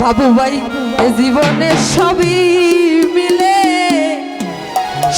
বাবু ভাই এ জীবনে সবই মিলে।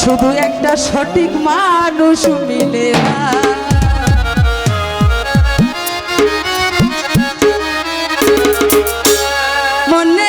শুধু একটা সঠিক মানুষ মিলে না। মনের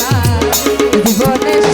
না।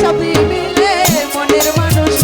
সবই মিলে মনের মানুষ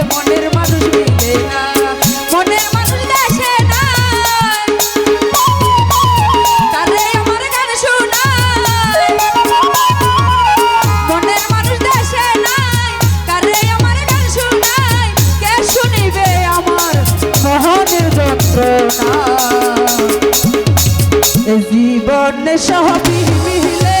জীবনে সবই মিলে,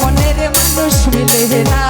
মনের মানুষ মিলে না।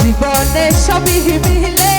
জীবনে সবই মিলে,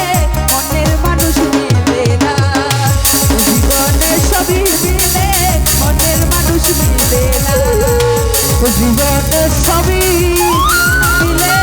মনের মানুষ মিলে না। জীবনে সবই মিলে, মনের মানুষ মিলে না। জীবনে সবই মিলে,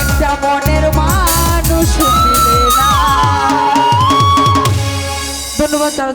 একটা মনের মানুষ মিলে না। ধন্যবাদ